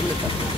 है।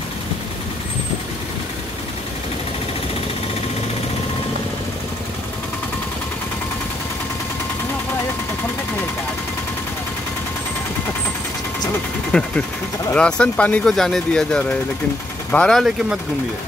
राशन पानी को जाने दिया जा रहा है लेकिन भाड़ा लेके मत घूमिए।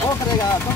वो करेगा तुम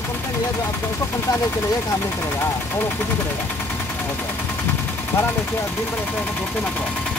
जो आपको उसको पंचा ले चले काम नहीं करेगा और वो खुद ही करेगा। सारा लेके दिन भर ऐसे घूमते रहो।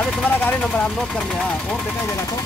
अभी तुम्हारा गाड़ी नंबर आप नोट कर लिया और दिखाई देगा तो?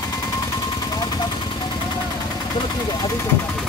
चलो ठीक है, अभी चलो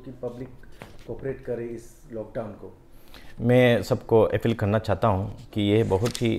को पब्लिक कोऑपरेट करे इस लॉकडाउन को। मैं सबको अपील करना चाहता हूँ कि ये बहुत ही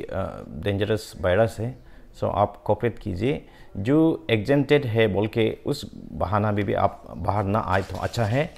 डेंजरस वायरस है। सो आप कोऑपरेट कीजिए। जो एग्जेंटेड है बोल के, उस बहाना में भी आप बाहर ना आए तो अच्छा है,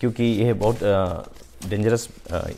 क्योंकि यह बहुत डेंजरस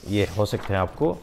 ये हो सकता है आपको।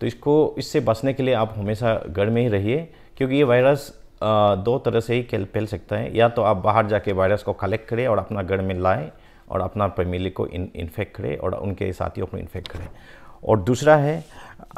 तो इसको, इससे बचने के लिए आप हमेशा घर में ही रहिए, क्योंकि ये वायरस दो तरह से ही फैल सकता है। या तो आप बाहर जाके वायरस को कलेक्ट करें और अपना घर में लाएँ और अपना फैमिली को इन्फेक्ट करें और उनके साथियों को इन्फेक्ट करें। और दूसरा है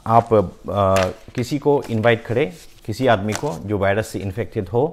आप अ, किसी को इनवाइट करें किसी आदमी को जो वायरस से इन्फेक्टेड हो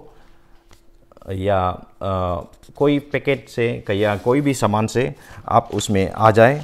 या अ, कोई पैकेट से या कोई भी सामान से आप उसमें आ जाए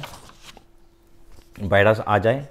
वायरस आ जाए।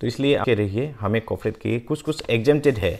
तो इसलिए आप रहिए हमें कोऑपरेट किए कुछ कुछ एग्जेम्प्टेड है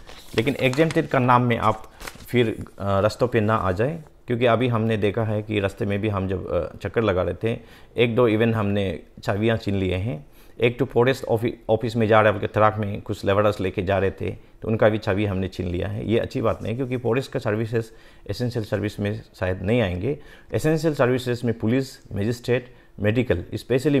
लेकिन एग्जेम्प्टेड का नाम में आप फिर रास्तों पे ना आ जाए। क्योंकि अभी हमने देखा है कि रास्ते में भी हम जब चक्कर लगा रहे थे, एक दो इवेंट हमने चाबियाँ छीन लिए हैं। एक तो फॉरेस्ट ऑफ़िस में जा रहे हैं ट्रक में कुछ लेवरस लेके जा रहे थे तो उनका भी चाबी हमने छीन लिया है। ये अच्छी बात नहीं क्योंकि फॉरेस्ट का सर्विसेज़ एसेंशियल सर्विस में शायद नहीं आएँगे। एसेंशियल सर्विसेज़ में police, magistrate, medical, specially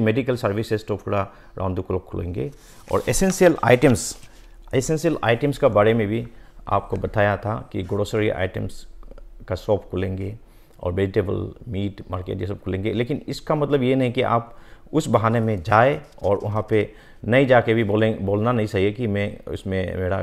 medical services तो पूरा राउंड द क्लॉक खुलेंगे। और एसेंशियल आइटम्स एसेंशियल आइटम्स का बारे में भी आपको बताया था कि ग्रोसरी आइटम्स का शॉप खुलेंगे और वेजिटेबल मीट मार्केट ये सब खुलेंगे। लेकिन इसका मतलब ये नहीं कि आप उस बहाने में जाए और वहाँ पे नहीं जाके भी बोलें, बोलना नहीं चाहिए कि मैं उसमें मेरा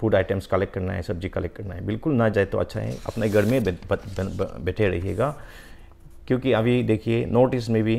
फ़ूड आइटम्स कलेक्ट करना है, सब्ज़ी कलेक्ट करना है। बिल्कुल ना जाए तो अच्छा है। अपने घर में बैठे रहिएगा। क्योंकि अभी देखिए नॉर्थ ईस्ट में भी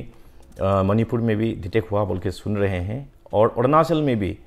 मणिपुर में भी डिटेक्ट हुआ बोल के सुन रहे हैं और अरुणाचल में भी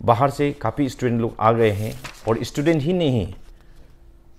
बाहर से काफ़ी स्टूडेंट लोग आ गए हैं और स्टूडेंट ही नहीं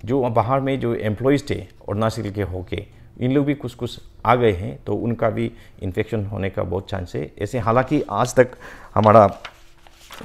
जो बाहर में जो एम्प्लॉयज़ थे अरुणाचल के होके इन लोग भी कुछ कुछ आ गए हैं तो उनका भी इन्फेक्शन होने का बहुत चांस है। ऐसे हालाँकि आज तक हमारा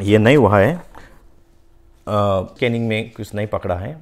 ये नहीं हुआ है। स्कैनिंग में कुछ नहीं पकड़ा है।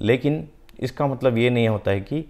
लेकिन इसका मतलब ये नहीं होता है कि अ,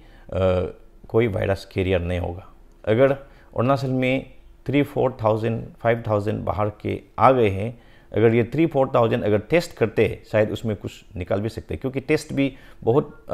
कोई वायरस कैरियर नहीं होगा। अगर अरुणाचल में three four thousand five thousand बाहर के आ गए हैं अगर ये थ्री फोर थाउज़ेंड अगर टेस्ट करते शायद उसमें कुछ निकाल भी सकते। क्योंकि टेस्ट भी बहुत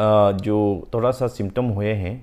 जो थोड़ा सा सिम्टम हुए हैं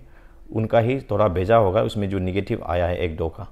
उनका ही थोड़ा भेजा होगा उसमें जो निगेटिव आया है एक दो का।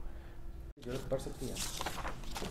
ज़रूरत पड़ सकती है।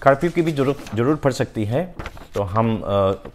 कर्फ्यू की भी ज़रूरत ज़रूरत पड़ सकती है। तो हम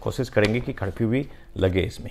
कोशिश करेंगे कि कर्फ्यू भी लगे इसमें।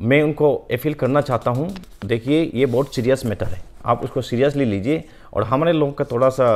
मैं उनको अपील करना चाहता हूँ। देखिए ये बहुत सीरियस मैटर है। आप उसको सीरियसली लीजिए और हमारे लोगों का थोड़ा सा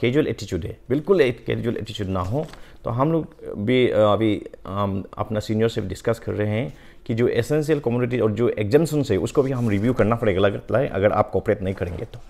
कैजुअल एटीट्यूड है। बिल्कुल कैजुअल एटीट्यूड ना हो। तो हम लोग भी अभी अपना सीनियर से डिस्कस कर रहे हैं कि जो एसेंशियल कम्युनिटी और जो एग्जाम्सन है उसको भी हम रिव्यू करना पड़ेगा लगता है अगर आप कॉपरेट नहीं करेंगे तो।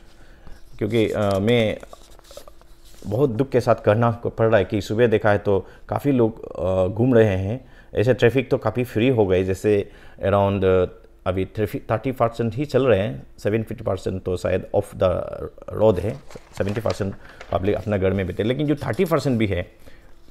क्योंकि अ, मैं बहुत दुख के साथ कहना पड़ रहा है कि सुबह देखा है तो काफ़ी लोग घूम रहे हैं। ऐसे ट्रैफ़िक तो काफ़ी फ्री हो गए जैसे अराउंड अभी थर्टी परसेंट ही चल रहे हैं सेवन फिफ्टी परसेंट तो शायद ऑफ़ द रोड है सेवेंटी परसेंट पब्लिक अपना घर में बैठे लेकिन जो थर्टी परसेंट भी है,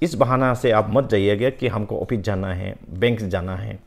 इस बहाना से आप मत जाइएगा कि हमको ऑफ़िस जाना है बैंक जाना है,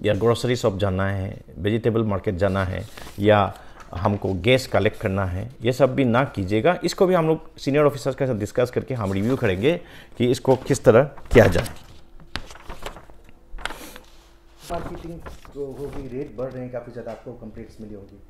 या ग्रोसरी शॉप जाना है वेजिटेबल मार्केट जाना है, या हमको गैस कलेक्ट करना है, ये सब भी ना कीजिएगा। इसको भी हम लोग सीनियर ऑफिसर्स के साथ डिस्कस करके हम रिव्यू करेंगे कि इसको किस तरह किया जाए। मार्केटिंग जो होगी रेट बढ़ रहे हैं काफ़ी ज़्यादा आपको कंप्लेंट्स मिली होंगी।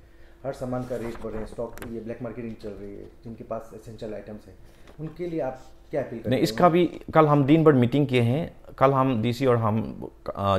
हर सामान का रेट बढ़ रहे हैं स्टॉक ये ब्लैक मार्केटिंग चल रही है जिनके पास एसेंशियल आइटम्स हैं। उनके लिए आप क्या अपील करेंगे नहीं इसका भी कल हम दिन भर मीटिंग किए हैं। कल हम डीसी और हम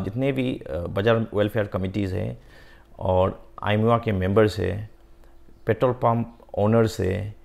जितने भी बाज़ार वेलफेयर कमिटीज़ हैं और आईमुआ के मेंबर्स हैं पेट्रोल पंप ओनर्स हैं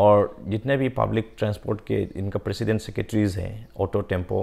और जितने भी पब्लिक ट्रांसपोर्ट के इनका प्रेसिडेंट सेक्रेटरीज हैं ऑटो टेंपो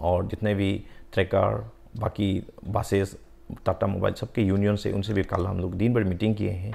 और जितने भी ट्रैकर बाकी बसेस टाटा मोबाइल सबके यूनियन से, उनसे भी कल हम लोग दिन भर मीटिंग किए हैं।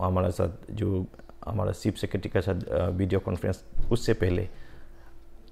हमारे साथ जो हमारा चीफ सेक्रेटरी के साथ वीडियो कॉन्फ्रेंस, उससे पहले।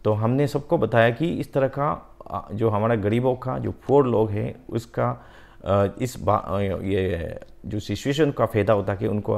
तो हमने सबको बताया कि इस तरह का जो हमारा गरीबों का, जो फोर लोग हैं, उसका इस बा ये, जो सिचुएशन का फ़ायदा होता कि उनको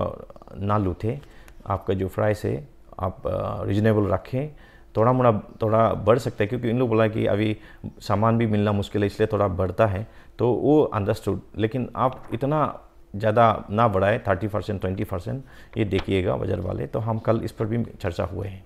ना लूटे। आपका जो प्राइस है, आप रिजनेबल रखें। थोड़ा मोड़ा, थोड़ा बढ़ सकता है, क्योंकि इन लोग बोला कि अभी सामान भी मिलना मुश्किल है, इसलिए थोड़ा बढ़ता है। तो वो अंडरस्टूड लेकिन आप इतना ज़्यादा ना बढ़ाए थर्टी परसेंट ट्वेंटी परसेंट ये देखिएगा बाज़ार वाले। तो हम कल इस पर भी चर्चा हुए हैं।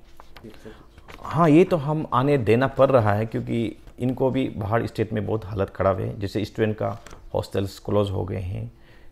हाँ ये तो हम आने देना पड़ रहा है, क्योंकि इनको भी बाहर स्टेट में बहुत हालत ख़राब है। जैसे स्टूडेंट का हॉस्टल्स क्लोज हो गए हैं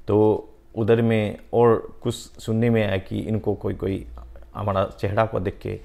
तो उधर में और कुछ सुनने में आया कि इनको कोई कोई हमारा चेहरा को देख के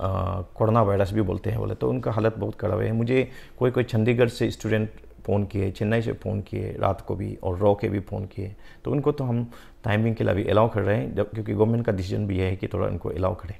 कोरोना वायरस भी बोलते हैं बोले तो उनका हालत बहुत ख़राब है। मुझे कोई कोई चंडीगढ़ से स्टूडेंट फ़ोन किए, चेन्नई से फ़ोन किए, रात को भी और रॉ के भी फ़ोन किए तो उनको तो हम टाइमिंग के लिए अभी अलाउ कर रहे हैं, जब, क्योंकि गवर्नमेंट का डिसीज़न भी है कि थोड़ा इनको अलाउ करें।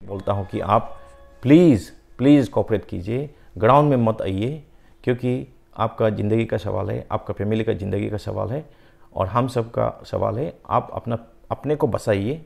बोलता हूँ कि आप प्लीज़ प्लीज़ कॉपरेट कीजिए ग्राउंड में मत आइए, क्योंकि आपका ज़िंदगी का सवाल है, आपका फैमिली का ज़िंदगी का सवाल है, और हम सब का सवाल है, आप अपना, अपने को बचाइए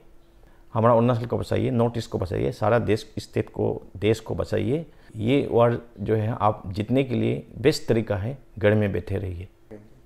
हमारा अरुणाचल को बचाइए नॉर्थ ईस्ट को बचाइए सारा देश, स्टेट को, देश को बचाइए ये वार जो है, आप जीतने के लिए बेस्ट तरीका है घर में बैठे रहिए।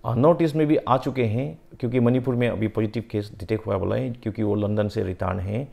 और नॉर्थ ईस्ट में भी आ चुके हैं, क्योंकि मणिपुर में अभी पॉजिटिव केस डिटेक्ट हुआ बोला है, क्योंकि वो लंदन से रिटर्न है।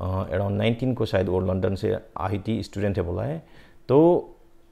अराउंड नाइनटीन को शायद वो लंदन से आई टी स्टूडेंट है बोला है। तो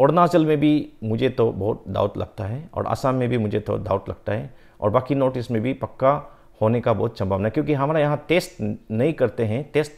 अरुणाचल में भी मुझे तो बहुत डाउट लगता है, और असम में भी मुझे तो डाउट लगता है। और बाकी नॉर्थ ईस्ट में भी पक्का होने का बहुत संभावना है, क्योंकि हमारे यहाँ टेस्ट नहीं करते हैं। टेस्ट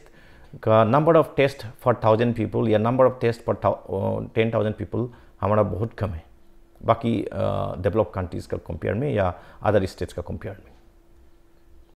का number of test for thousand people या number of test for ten thousand people हमारा बहुत कम है। बाकी डेवलप कंट्रीज़ का कंपेयर में या अदर स्टेट्स का कंपेयर में।